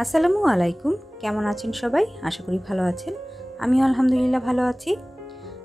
আসসালামু আলাইকুম। কেমন আছেন সবাই? আশা করি ভালো আছেন। আমি আলহামদুলিল্লাহ ভালো আছি।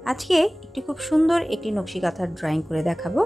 আজকে একটি খুব সুন্দর একটি নকশিকাঁথার ড্রয়িং করে দেখাবো।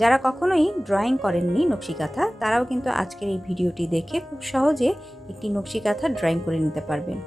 যারা কখনোই ড্রয়িং করেননি নকশিকাঁথা, তারাও কিন্তু আজকের এই ভিডিওটি দেখে খুব সহজে একটি নকশিকাঁথা ড্রয়িং করে নিতে পারবেন।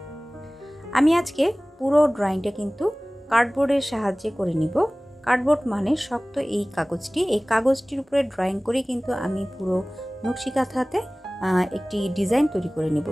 আমি আজকে পুরো ড্রয়িংটা কিন্তু কার্ডবোর্ডের সাহায্যে করে নিব। কার্ডবোর্ড মানে শক্ত এই কাগজটি। এই কাগজটির উপরে ড্রয়িং করে কিন্তু আমি পুরো নকশিকাঁথাতে একটি ডিজাইন তৈরি করে নেব।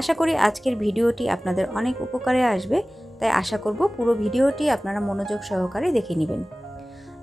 আশা করি আজকের ভিডিওটি আপনাদের অনেক উপকারে আসবে, তাই আশা করব পুরো ভিডিওটি আপনারা মনোযোগ সহকারে দেখে নেবেন।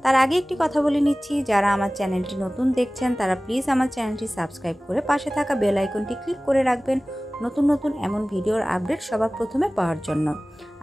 তার আগে একটি কথা বলে নিচ্ছি, যারা আমার চ্যানেলটি নতুন দেখছেন, তারা প্লিজ আমার চ্যানেলটি সাবস্ক্রাইব করে পাশে থাকা বেল আইকনটি ক্লিক করে রাখবেন। নতুন নতুন এমন ভিডিওর আপডেট সবার প্রথমে পাওয়ার জন্য।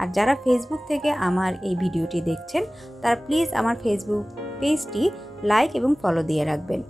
আর যারা ফেসবুক থেকে আমার এই ভিডিওটি দেখছেন, তারা প্লিজ আমার ফেসবুক পেজটি লাইক এবং ফলো দিয়ে রাখবেন।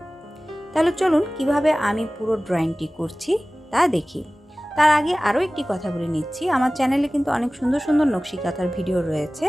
তাহলে চলুন কীভাবে আমি পুরো ড্রয়িংটি করছি তা দেখি। তার আগে আরও একটি কথা বলে নিচ্ছি। আমার চ্যানেলে কিন্তু অনেক সুন্দর সুন্দর নকশিকাথার ভিডিও রয়েছে।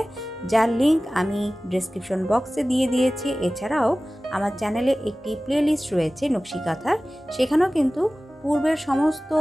যার লিঙ্ক আমি ডিসক্রিপশন বক্সে দিয়ে দিয়েছি। এছাড়াও আমার চ্যানেলে একটি প্লেলিস্ট রয়েছে নকশিকাথার। সেখানেও কিন্তু পূর্বের সমস্ত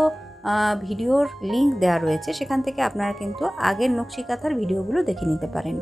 ভিডিওর লিঙ্ক দেওয়া রয়েছে। সেখান থেকে আপনারা কিন্তু আগের নকশিকাথার ভিডিওগুলো দেখে নিতে পারেন।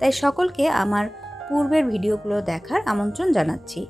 তাই সকলকে আমার পূর্বের ভিডিওগুলো দেখার আমন্ত্রণ জানাচ্ছি।